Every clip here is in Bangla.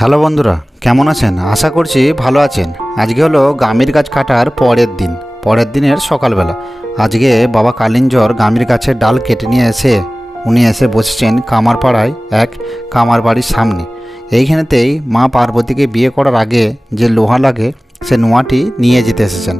হ্যালো বন্ধুরা, কেমন আছেন? আশা করছি ভালো আছেন। আজকে হলো গামির গাছ কাটার পরের দিন, পরের দিনের সকালবেলা। আজকে বাবা কালিঞ্জর গামির গাছের ডাল কেটে নিয়ে এসে, উনি এসে বসেছেন কামারপাড়ায় এক কামার বাড়ির সামনে। এইখানেতেই মা পার্বতীকে বিয়ে করার আগে যে লোহা লাগে, সে নোয়াটি নিয়ে যেতে এসেছেন।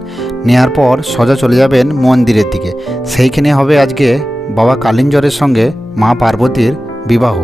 নেওয়ার পর সোজা চলে যাবেন মন্দিরের দিকে। সেইখানে হবে আজকে বাবা কালিঞ্জরের সঙ্গে মা পার্বতীর বিবাহ।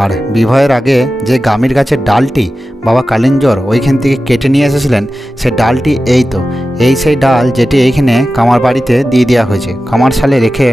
আর বিবাহের আগে যে গামির গাছের ডালটি বাবা কালিঞ্জর ওইখান থেকে কেটে নিয়ে এসেছিলেন, সে ডালটি এই তো। এই সেই ডাল যেটি এইখানে কামার বাড়িতে দিয়ে দেওয়া হয়েছে। কামার সালে রেখে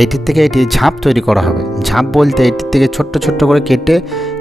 এইটির থেকে এটি ঝাঁপ তৈরি করা হবে। ঝাঁপ বলতে এটির থেকে ছোট্ট ছোট্ট করে কেটে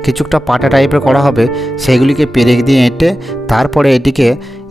কিছুটা পাটা টাইপের করা হবে সেইগুলিকে পেরেক দিয়ে এঁটে তারপরে এটিকে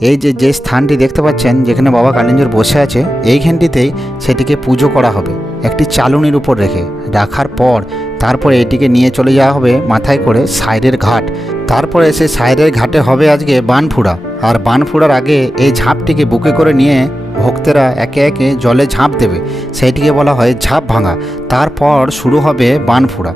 এই যে যে স্থানটি দেখতে পাচ্ছেন, যেখানে বাবা কালিঞ্জর বসে আছে, এইখানটিতেই সেটিকে পুজো করা হবে। একটি চালুনির উপর রেখে। রাখার পর তারপরে এটিকে নিয়ে চলে যাওয়া হবে মাথায় করে সাইডের ঘাট। তারপরে সে সাইডের ঘাটে হবে আজকে বানফুড়া। আর বানফুড়ার আগে এই ঝাঁপটিকে বুকে করে নিয়ে ভক্তেরা একে একে জলে ঝাঁপ দেবে। সেইটিকে বলা হয় ঝাঁপ ভাঙা। তারপর শুরু হবে বানফুড়া।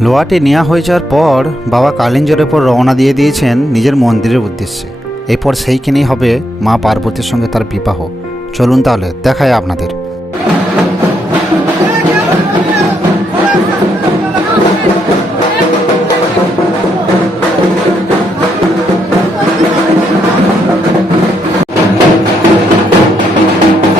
লোহাটি নেওয়া হয়ে যাওয়ার পর বাবা কালিঞ্জরের পর রওনা দিয়ে দিয়েছেন নিজের মন্দিরের উদ্দেশ্যে। এরপর সেইখানেই হবে মা পার্বতীর সঙ্গে তার বিবাহ। চলুন তাহলে দেখায় আপনাদের।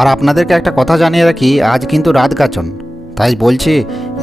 আর আপনাদেরকে একটা কথা জানিয়ে রাখি, আজ কিন্তু রাত গাচন তাই বলছি,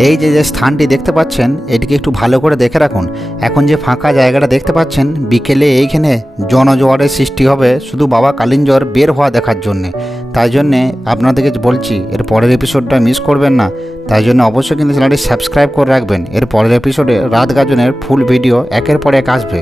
এই যে যে স্থানটি দেখতে পাচ্ছেন, এটিকে একটু ভালো করে দেখে রাখুন। এখন যে ফাঁকা জায়গাটা দেখতে পাচ্ছেন, বিকেলে এইখানে জনজোয়ারের সৃষ্টি হবে, শুধু বাবা কালিঞ্জর বের হওয়া দেখার জন্যে। তাই জন্যে আপনাদেরকে বলছি, এর পরের এপিসোডটা মিস করবেন না। তাই জন্য অবশ্যই কিন্তু চ্যানেলটি সাবস্ক্রাইব করে রাখবেন। এর পরের এপিসোডে রাত গাজনের ফুল ভিডিও একের পর এক আসবে।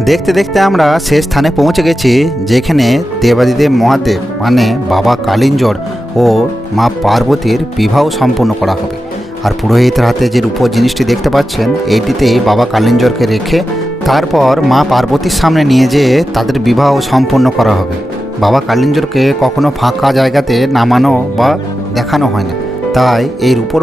দেখতে দেখতে আমরা সে স্থানে পৌঁছে গেছি, যেখানে দেবাদিদেব মহাদেব মানে বাবা কালিঞ্জর ও মা পার্বতীর বিবাহ সম্পন্ন করা হবে। আর পুরোহিতের হাতে যে রূপোর জিনিসটি দেখতে পাচ্ছেন এইটিতেই বাবা কালিঞ্জরকে রেখে তারপর মা পার্বতীর সামনে নিয়ে যেয়ে তাদের বিবাহ সম্পন্ন করা হবে। বাবা কালিঞ্জরকে কখনো ফাঁকা জায়গাতে নামানো বা দেখানো হয় না। তাই এই রূপোর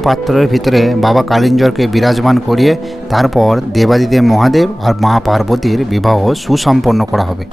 পাত্রের ভিতরে বাবা কালিঞ্জরকে বিরাজমান করিয়ে তারপর দেবাদিদেব মহাদেব আর মা পার্বতীর বিবাহ সুসম্পন্ন করা হবে।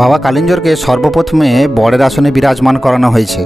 বাবা কালিঞ্জরকে সর্বপ্রথমে বরের আসনে বিরাজমান করানো হয়েছে।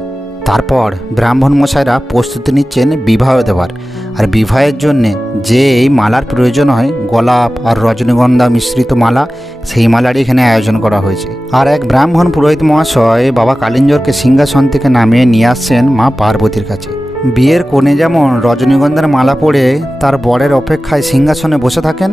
তারপর ব্রাহ্মণ মশাইরা প্রস্তুতি নিচ্ছেন বিবাহ দেওয়ার আর বিবাহের জন্যে যে এই মালার প্রয়োজন হয়, গোলাপ আর রজনীগন্ধা মিশ্রিত মালা, সেই মালারই এখানে আয়োজন করা হয়েছে। আর এক ব্রাহ্মণ পুরোহিত মহাশয় বাবা কালিঞ্জরকে সিংহাসন থেকে নামিয়ে নিয়ে আসছেন মা পার্বতীর কাছে। বিয়ের কোণে যেমন রজনীগন্ধার মালা পরে তার বরের অপেক্ষায় সিংহাসনে বসে থাকেন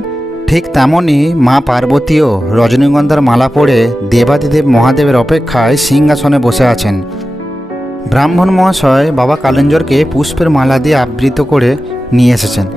ঠিক তেমনই মা পার্বতীও রজনীগন্ধার মালা পরে দেবাদিদেব মহাদেবের অপেক্ষায় সিংহাসনে বসে আছেন। ব্রাহ্মণ মহাশয় বাবা কালেঞ্জরকে পুষ্পের মালা দিয়ে আবৃত করে নিয়ে এসেছেন।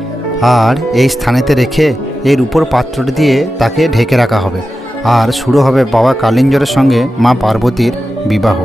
আর এই স্থানেতে রেখে এর উপর পাত্রটি দিয়ে তাকে ঢেকে রাখা হবে। আর শুরু হবে বাবা কালিঞ্জরের সঙ্গে মা পার্বতীর বিবাহ।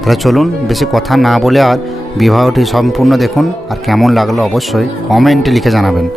তাহলে চলুন বেশি কথা না বলে আর বিবাহটি সম্পূর্ণ দেখুন। আর কেমন লাগল অবশ্যই কমেন্টে লিখে জানাবেন।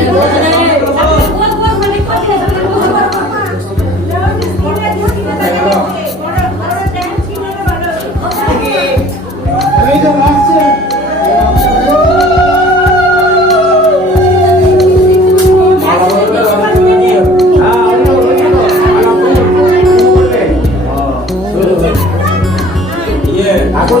এখন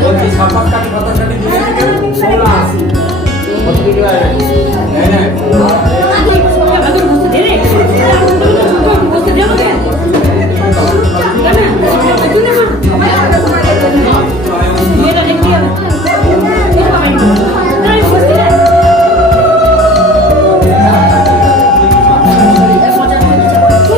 তো সাপাত কাটি পাতা কাটি দিয়ে দিকে কত আছে হ্যাঁ হ্যাঁ।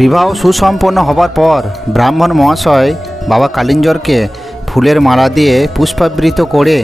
বিবাহ সুসম্পন্ন হবার পর ব্রাহ্মণ মহাশয় বাবা কালিঞ্জরকে ফুলের মালা দিয়ে পুষ্পাবৃত করে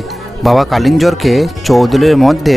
বাবা কালিঞ্জরকে চৌদুলের মধ্যে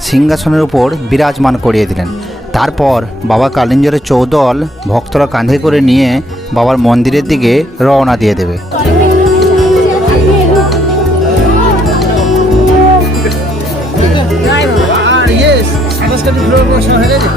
সিংহাসনের উপর বিরাজমান করিয়ে দিলেন। তারপর বাবা কালিঞ্জরের চৌদল ভক্তরা কাঁধে করে নিয়ে বাবার মন্দিরের দিকে রওনা দিয়ে দেবে।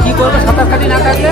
কি করবে সাঁতার কাটি না কাটলে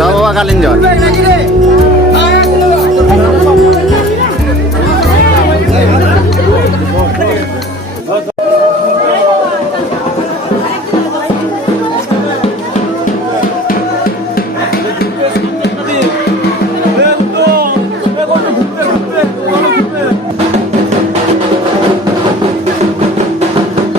বাবা কালিঞ্জর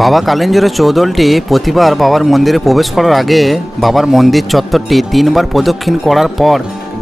বাবা কালিঞ্জরের চৌদলটি প্রতিবার বাবার মন্দিরে প্রবেশ করার আগে বাবার মন্দির চত্বরটি তিনবার প্রদক্ষিণ করার পর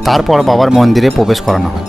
তারপর বাবার মন্দিরে প্রবেশ করানো হয়।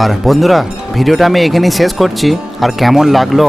আর বন্ধুরা, ভিডিওটা আমি এখানেই শেষ করছি। আর কেমন লাগল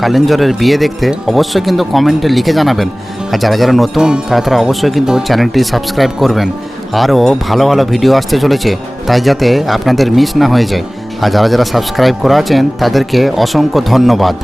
কালিঞ্জরের বিয়ে দেখতে, অবশ্যই কিন্তু কমেন্টে লিখে জানাবেন। আর যারা যারা নতুন, তারা তারা অবশ্যই কিন্তু চ্যানেলটি সাবস্ক্রাইব করবেন। আরও ভালো ভালো ভিডিও আসতে চলেছে, তাই যাতে আপনাদের মিস না হয়ে যায়। আর যারা যারা সাবস্ক্রাইব করা আছেন, তাদেরকে অসংখ্য ধন্যবাদ।